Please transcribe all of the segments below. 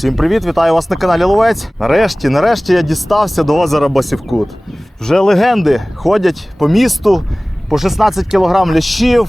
Всім привіт, вітаю вас на каналі Ловець. Нарешті, нарешті я дістався до озера Басівкут. Вже легенди ходять по місту по 16 кг лящів,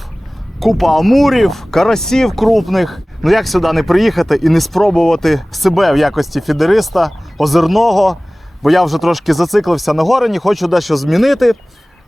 купа амурів, карасів крупних. Ну як сюди не приїхати і не спробувати себе в якості фідериста озерного, бо я вже трошки зациклився на горені, хочу дещо змінити.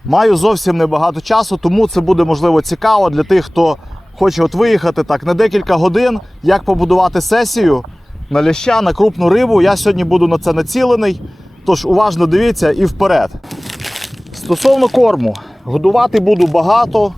Маю зовсім небагато часу, тому це буде можливо цікаво для тих, хто хоче от виїхати так на декілька годин, як побудувати сесію на ляща, на крупну рибу. Я сьогодні буду на це націлений. Тож уважно дивіться і вперед. Стосовно корму, годувати буду багато,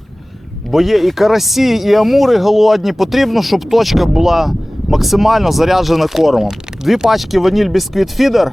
бо є і карасі, і амури голодні. Потрібно, щоб точка була максимально заряджена кормом. Дві пачки ваніль бісквіт фідер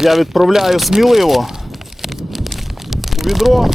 я відправляю сміливо у відро.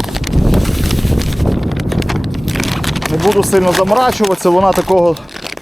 Не буду сильно заморачуватися, вона такого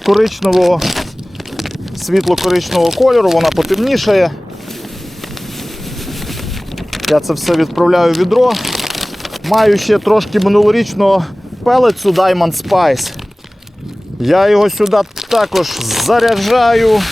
коричневого, світло-коричневого кольору, вона потемнішає. Я це все відправляю в відро. Маю ще трошки минулорічного пелецу Diamond Spice. Я його сюди також заряджаю.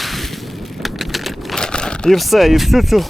І все. І всю цю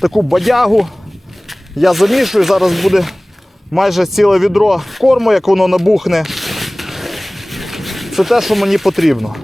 таку бадягу я замішую. Зараз буде майже ціле відро корму, як воно набухне. Це те, що мені потрібно.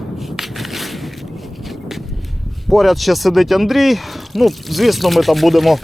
Поряд ще сидить Андрій. Ну, звісно, ми там будемо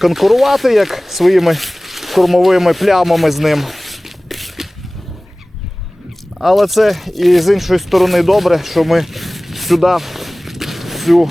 конкурувати як своїми кормовими плямами з ним. Але це і з іншої сторони добре, що ми сюди, цю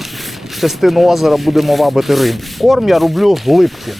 частину озера будемо вабити риб. Корм я роблю липким,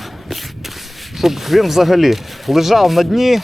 щоб він взагалі лежав на дні,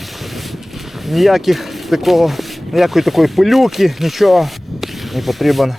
ніяких такого, ніякої такої пилюки, нічого не потрібен.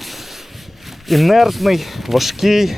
Інертний, важкий,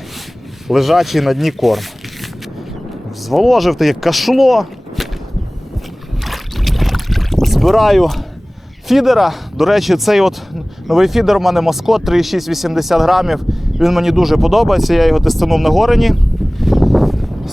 лежачий на дні корм. Зволожив таке кашло. Збираю фідера. До речі, цей от новий фідер у мене Москот 3,680 грамів. Він мені дуже подобається, я його тестував на горені.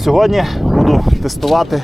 Сьогодні буду тестувати,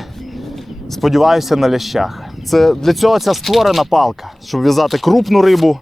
сподіваюся, на лящах. Це, для цього ця створена палка, щоб в'язати крупну рибу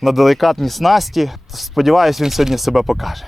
на делікатній снасті. Сподіваюсь, він сьогодні себе покаже.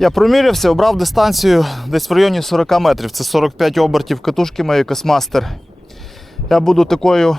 Я промірявся, обрав дистанцію десь в районі 40 метрів. Це 45 обертів катушки моєї Космастер. Я буду такою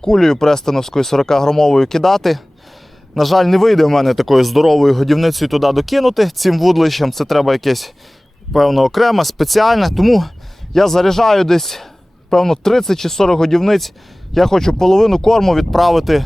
кулею престоновською 40-грамовою кидати. На жаль, не вийде в мене такою здоровою годівницею туди докинути цим вудлищем. Це треба якесь, певно, окреме, спеціальне. Тому я заряджаю десь, певно, 30 чи 40 годівниць. Я хочу половину корму відправити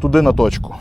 туди на точку.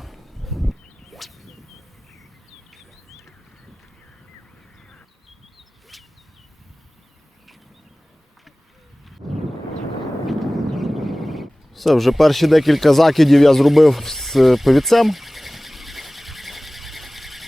Все, вже перші декілька закидів я зробив з повіцем.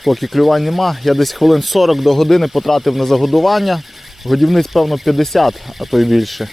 Поки клювань нема, я десь хвилин 40 до години потратив на загодування. Годівниць, певно, 50, а то й більше.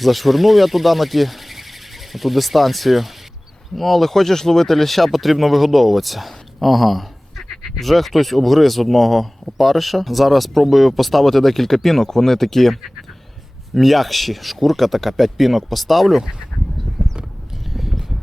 Зашвирнув я туди на, ті, на ту дистанцію. Ну, але хочеш ловити ляща, потрібно вигодовуватися. Ага. Вже хтось обгриз одного опариша. Зараз спробую поставити декілька пінок. Вони такі м'якші. Шкурка така, 5 пінок поставлю.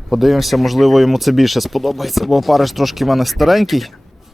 Подивимося, можливо, йому це більше сподобається, бо опариш трошки в мене старенький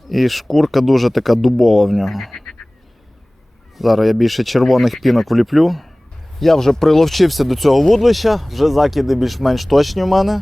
і шкурка дуже така дубова в нього. Зараз я більше червоних пінок вліплю. Я вже приловчився до цього вудлища, вже закиди більш-менш точні в мене.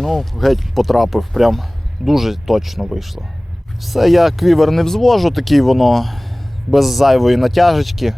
Ну, геть потрапив, прям дуже точно вийшло. Все, я квівер не взвожу, такий воно без зайвої натяжечки.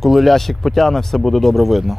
Коли лящик потягне, все буде добре видно.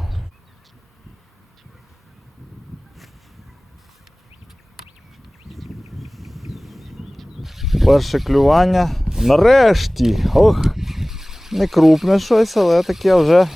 Перше клювання. Нарешті! Ох! Не крупне щось, але таке вже.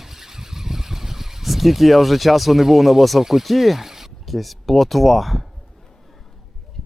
Скільки я вже часу не був на басавкуті, якась плотва.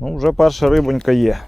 Ну, вже перша рибонька є.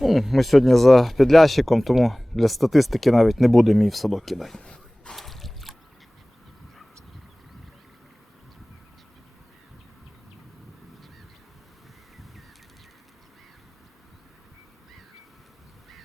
Ну, Ми сьогодні за підлящиком, тому для статистики навіть не будемо її в садок кидати.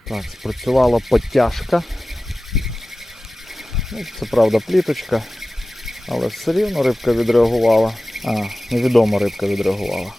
Так, спрацювала потяжка. Ну, Це правда пліточка, але все рівно рибка відреагувала. А, невідома рибка відреагувала.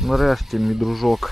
Нарешті мій дружок.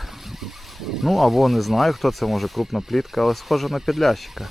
Ну або не знаю хто це, може крупна плітка, але схоже на підлящика.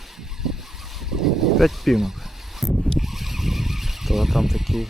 П'ять пінок. То там такий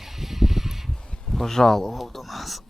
пожалував до нас.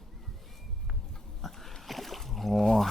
О.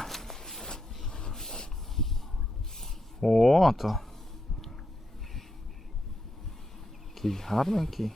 О, то. Який гарненький.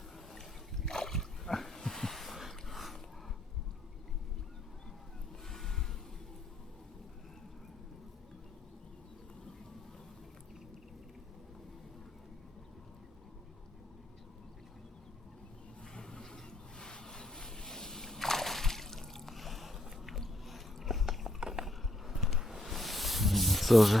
Це вже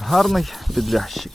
гарний підлящик.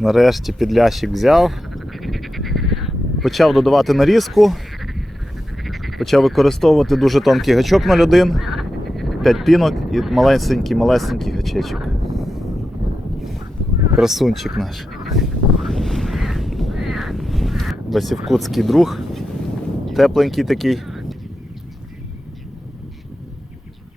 Нарешті підлящик взяв. Почав додавати нарізку. Почав використовувати дуже тонкий гачок 0,1, 5 пінок і малесенький малесенький гачечок. Красунчик наш. Басівкутський друг. Тепленький такий.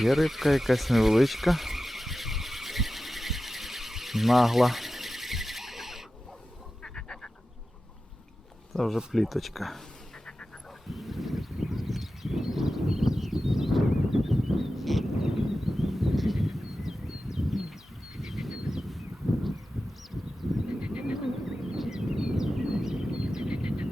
Є рибка якась невеличка. Нагла. Це вже пліточка.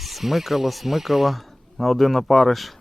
Смикало, смикало на один опариш.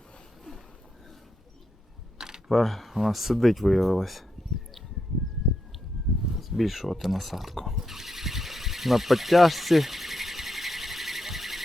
Тепер вона сидить виявилось. Збільшувати насадку. На потяжці.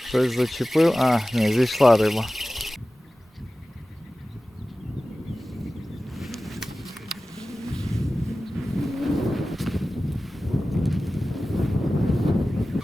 Щось зачепив. А, ні, зійшла риба.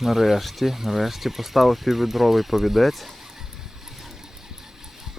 Нарешті, нарешті поставив піввідровий повідець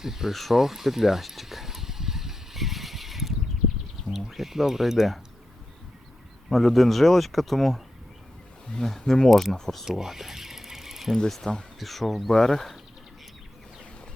і прийшов підлящик. Ох, як добре йде. На людин жилочка, тому не, не можна форсувати. Він десь там пішов в берег.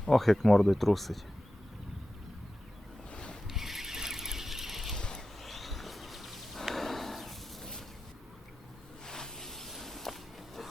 Ох, як мордою трусить.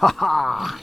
Ха-ха!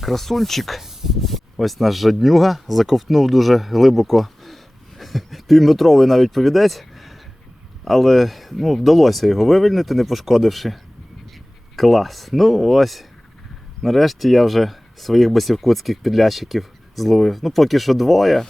Красунчик. Ось наш жаднюга заковтнув дуже глибоко півметровий навіть повідець, але ну, вдалося його вивільнити, не пошкодивши. Клас. Ну ось. Нарешті я вже своїх басівкутських підлящиків зловив. Ну, поки що двоє,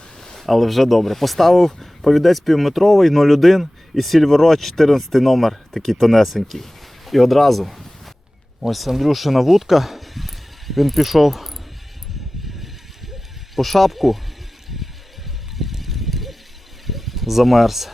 але вже добре. Поставив повідець півметровий 0,1 і Сільверо 14 номер, такий тонесенький. І одразу. Ось Андрюшина вудка. Він пішов по шапку. Замерз.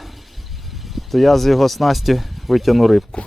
То я з його снасті витягну рибку.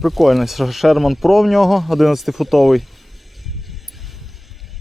Прикольний Sherman Pro в нього 11-футовий.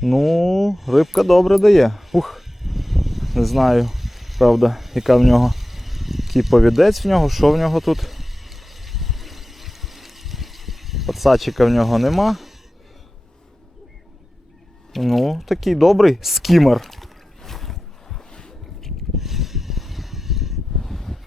Ну, рибка добре дає. Ух. Не знаю, правда, яка в нього який повідець в нього, що в нього тут. Подсадчика в нього нема. Ну, такий добрий скімер.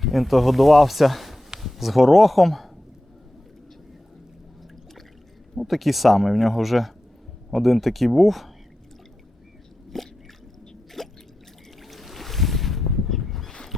Він то годувався з горохом. Ну, такий самий, в нього вже один такий був.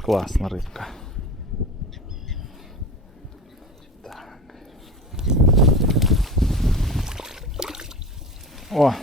Класна рибка. О!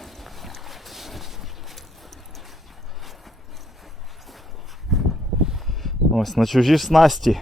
Ось на чужі снасті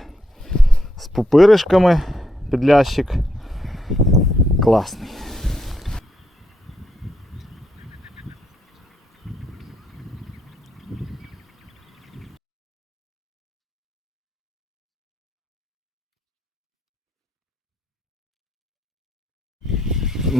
з пупиришками. підлящик. Класний.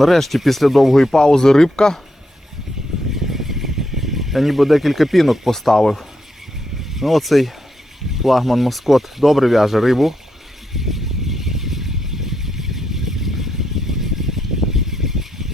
Нарешті після довгої паузи рибка. Я ніби декілька пінок поставив. Ну оцей флагман Москот добре в'яже рибу.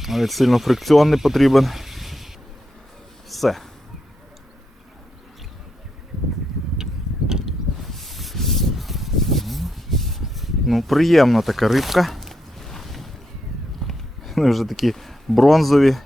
Навіть сильно фрикціон не потрібен. Все. Ну, приємна така рибка. Вони вже такі бронзові.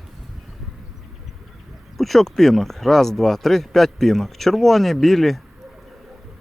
Пучок пінок. Раз, два, три, п'ять пінок. Червоні, білі,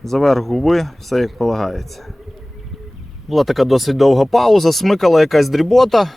заверх губи, все як полагається. Була така досить довга пауза, смикала якась дрібота.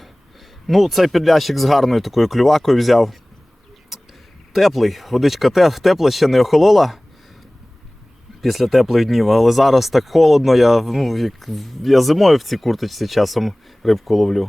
Ну, цей підлящик з гарною такою клювакою взяв. Теплий, водичка тепла, ще не охолола після теплих днів, але зараз так холодно, я, ну, я зимою в цій курточці часом рибку ловлю.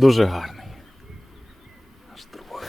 Дуже гарний. Аж друг.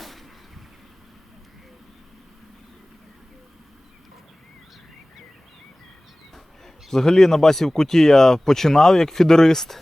Взагалі на басі в куті я починав як фідерист,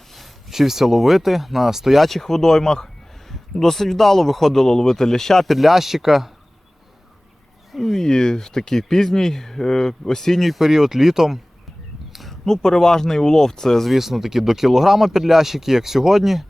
вчився ловити на стоячих водоймах. Досить вдало виходило ловити ляща, підлящика. Ну і в такий пізній е, осінній період, літом. Ну, переважний улов це, звісно, такі до кілограма підлящики, як сьогодні.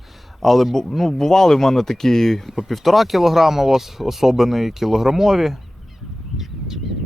Але ну, бували в мене такі по півтора кілограма особини кілограмові.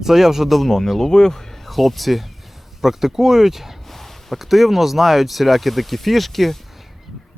Це я вже давно не ловив. Хлопці практикують активно, знають всілякі такі фішки.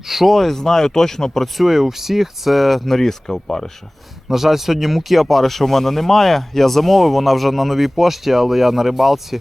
Що знаю точно працює у всіх, це нарізка опариша. На жаль, сьогодні муки опариша в мене немає. Я замовив, вона вже на новій пошті, але я на рибалці.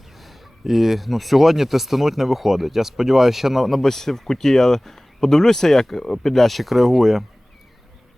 І ну, сьогодні тестануть не виходить. Я сподіваюся, ще на, на в куті я подивлюся, як підлящик реагує.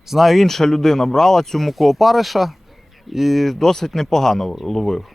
Знаю, інша людина брала цю муку опариша і досить непогано ловив.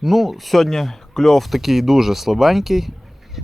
Ну, сьогодні кльов такий дуже слабенький.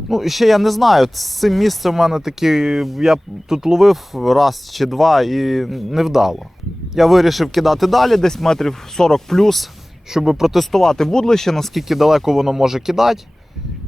Ну, і ще я не знаю, з цим місцем в мене такий. Я тут ловив раз чи два і не вдало. Я вирішив кидати далі, десь метрів 40 плюс, щоб протестувати будлище, наскільки далеко воно може кидати.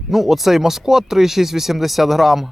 Ну, оцей маскот 3,680 грам.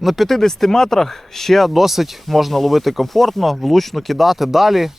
На 50 метрах ще досить можна ловити комфортно, влучно кидати далі.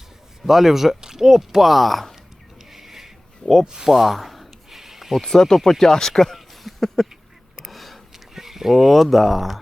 Далі вже. Опа! Опа! Оце то потяжка. О, да.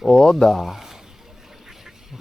О, да.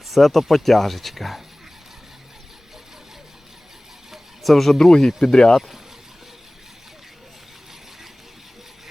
Це то потяжечка. Це вже другий підряд.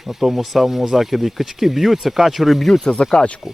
На тому самому закиді качки б'ються, качури б'ються за качку.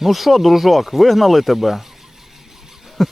Ну що, дружок, вигнали тебе?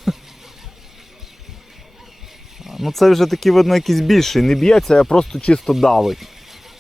Ну це вже такий, видно, якийсь більший. Не б'ється, а просто чисто давить.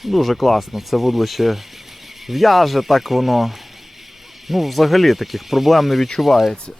Дуже класно. Це вудлище в'яже, так воно. Ну, взагалі таких проблем не відчувається.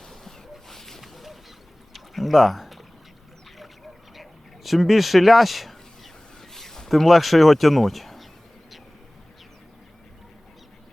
Да. Чим більший лящ, тим легше його тягнути.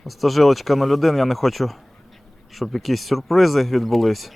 Остажилочка 01, я не хочу, щоб якісь сюрпризи відбулись.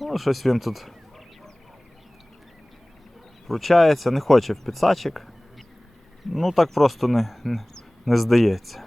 Ну, щось він тут вручається, не хоче в підсачик. Ну так просто не, не, не здається.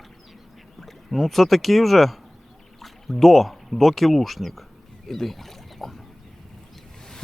Ну це такий вже до, до кілушник. Іди.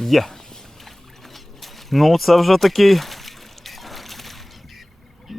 Є. Ну, це вже такий.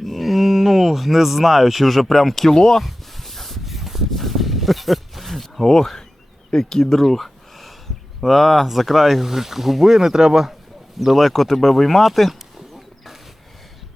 Ну, не знаю, чи вже прям кіло. Ох, який друг. А, за край губи не треба далеко тебе виймати.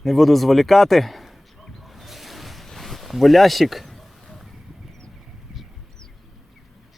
Не буду зволікати. Болящик.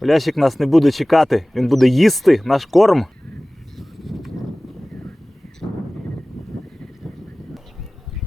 Болящик нас не буде чекати, він буде їсти наш корм.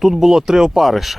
Тут було три опариша.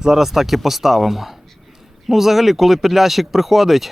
Зараз так і поставимо. Ну, взагалі, коли підлящик приходить,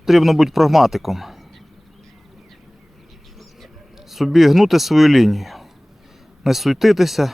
потрібно бути прагматиком. собі гнути свою лінію. Не суйтитися.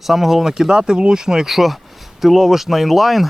Саме головне кидати влучно, якщо ти ловиш на інлайн,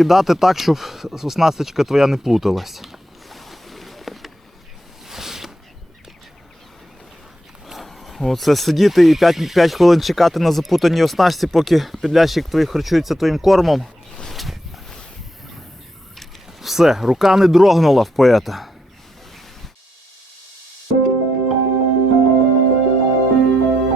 кидати так, щоб оснасточка твоя не плуталась. Оце сидіти і 5, 5 хвилин чекати на запутаній оснастці, поки підлящик твій харчується твоїм кормом. Все, рука не дрогнула в поета.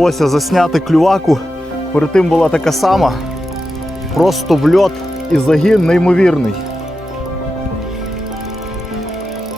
Вдалося засняти клюваку. Перед тим була така сама. Просто в льот і загін неймовірний.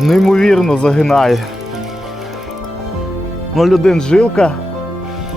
Неймовірно загинає. 0,1 жилка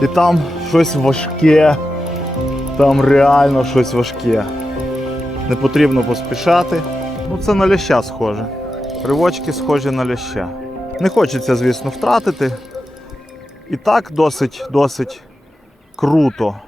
і там щось важке. Там реально щось важке. Не потрібно поспішати. Ну це на ляща схоже. Ривочки схожі на ляща. Не хочеться, звісно, втратити. І так досить, досить круто.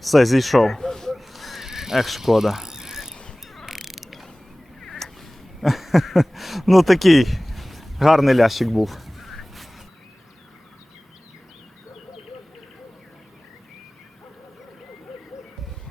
Все, зійшов. Ех, шкода. ну такий гарний лящик був.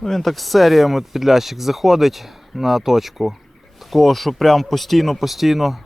Ну, Він так з серіями підлящик заходить на точку. Такого, що прям постійно-постійно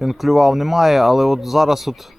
він клював немає, але от зараз от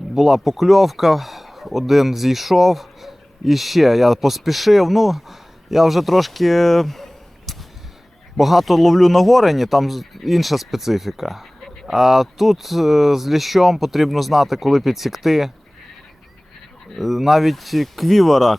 була покльовка, один зійшов. І ще я поспішив. Ну, я вже трошки багато ловлю на горені, там інша специфіка. А тут е, з ліщом потрібно знати, коли підсікти. Е, Навіть квівера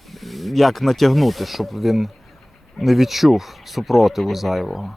як натягнути, щоб він не відчув супротиву зайвого.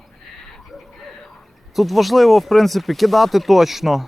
Тут важливо, в принципі, кидати точно,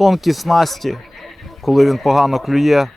тонкі снасті, коли він погано клює.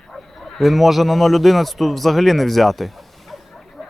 Він може на 0,11 взагалі не взяти,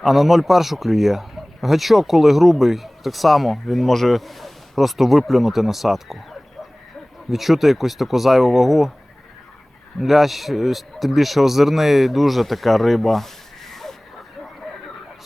а на 0,1 клює. Гачок, коли грубий, так само він може просто виплюнути насадку. Відчути якусь таку зайву вагу. Лящ, тим більше озерний, дуже така риба.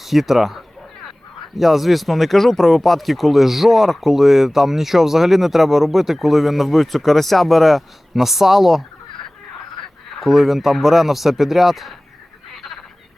Хитра. Я, звісно, не кажу про випадки, коли жор, коли там нічого взагалі не треба робити, коли він на вбивцю карася бере на сало, коли він там бере на все підряд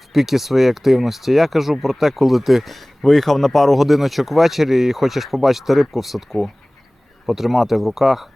в піки своєї активності. Я кажу про те, коли ти виїхав на пару годиночок ввечері і хочеш побачити рибку в садку, потримати в руках.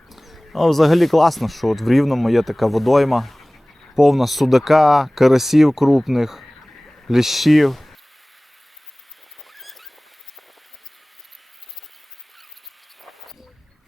Ну, взагалі класно, що от в Рівному є така водойма, повна судака, карасів крупних, ліщів.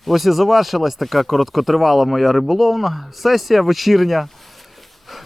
Ось і завершилась така короткотривала моя риболовна сесія вечірня.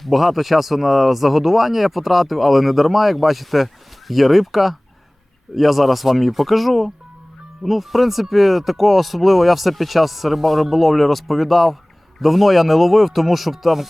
Багато часу на загодування я потратив, але не дарма, як бачите, є рибка. Я зараз вам її покажу. Ну, в принципі, такого особливого я все під час риболовлі розповідав. Давно я не ловив, тому що там.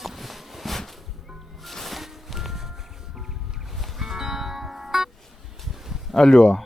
Алло.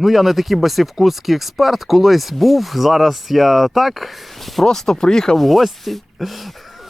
Ну, я не такий басівкутський експерт, колись був. Зараз я так просто приїхав в гості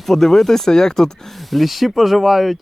подивитися, як тут ліщі поживають.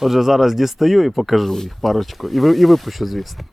Отже, зараз дістаю і покажу їх парочку. І, і випущу, звісно.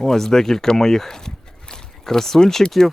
Ось декілька моїх красунчиків.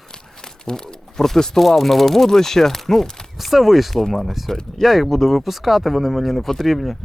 Протестував нове вудлище. Ну, все вийшло в мене сьогодні. Я їх буду випускати, вони мені не потрібні.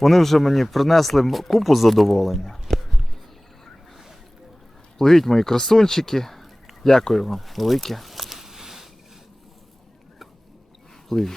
Вони вже мені принесли купу задоволення. Пливіть мої красунчики. Дякую вам велике. Пливіть.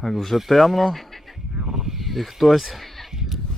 Так, вже темно. І хтось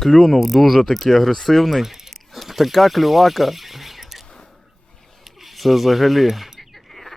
клюнув дуже такий агресивний. Така клювака. Це взагалі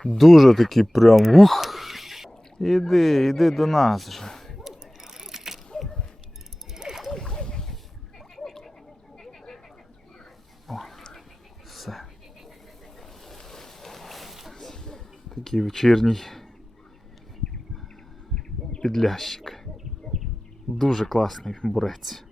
дуже такий прям ух. Іди, іди до нас вже. О, все. Такий вечірній підлящик. Дуже класний бурець.